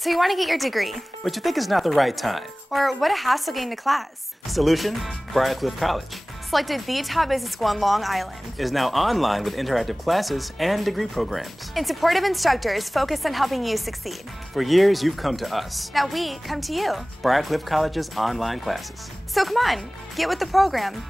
So you want to get your degree, but you think it's not the right time. or what a hassle getting to class. Solution Briarcliffe College Selected the top business school on Long Island. is now online with interactive classes and degree programs. And supportive instructors focused on helping you succeed. For years, you've come to us, Now we come to you. Briarcliffe College's online classes. So come on, get with the program.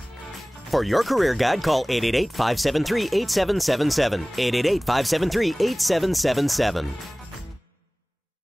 For your career guide, call 888 573 8777. 888 573 8777.